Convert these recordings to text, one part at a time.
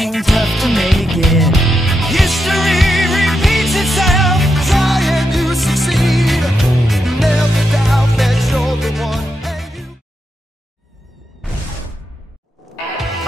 things left to make it. History repeats itself. Try and you succeed. Never doubt that you're the one.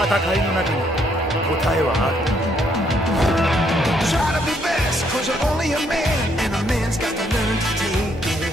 戦いの中に答えはある Try to be best cause you're only a man And a man's got to learn to take it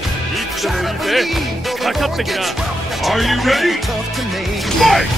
Try to believe though the going gets rough Are you ready? Tough to make Fight!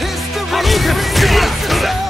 History repeats itself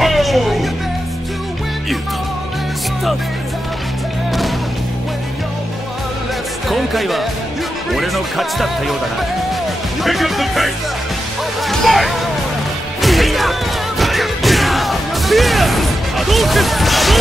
今回は俺の勝ちだったようだな Pick up the pace! Fight! 波動拳波動拳波動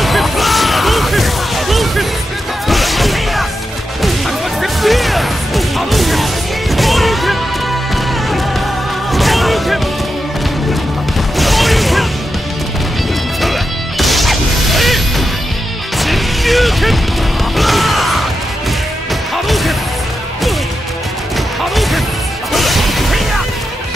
拳